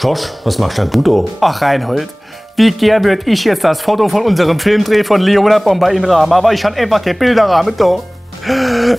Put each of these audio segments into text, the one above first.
Schorsch, was machst denn du da? Ach Reinhold, wie gern würde ich jetzt das Foto von unserem Filmdreh von Leona Bomber in Rahmen, aber ich habe einfach kein Bilderrahmen da.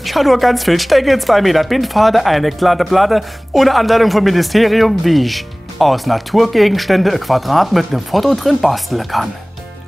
Ich habe nur ganz viel Stecke, 2 Meter Bindfaden, eine glatte Platte ohne Anleitung vom Ministerium, wie ich aus Naturgegenstände ein Quadrat mit einem Foto drin basteln kann.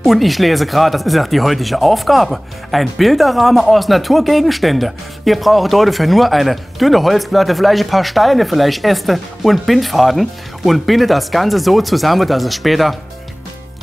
Und ich lese gerade, das ist auch die heutige Aufgabe, ein Bilderrahmen aus Naturgegenstände. Ihr braucht dafür nur eine dünne Holzplatte, vielleicht ein paar Steine, vielleicht Äste und Bindfaden und bindet das Ganze so zusammen, dass es später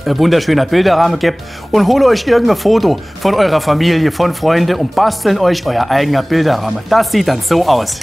ein wunderschöner Bilderrahmen gibt und hole euch irgendein Foto von eurer Familie, von Freunden und basteln euch euer eigener Bilderrahmen. Das sieht dann so aus.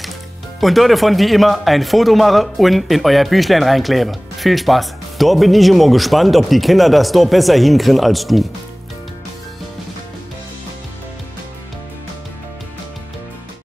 Und dort davon wie immer ein Foto mache und in euer Büchlein reinklebe. Viel Spaß! Da bin ich immer gespannt, ob die Kinder das da besser hinkriegen als du.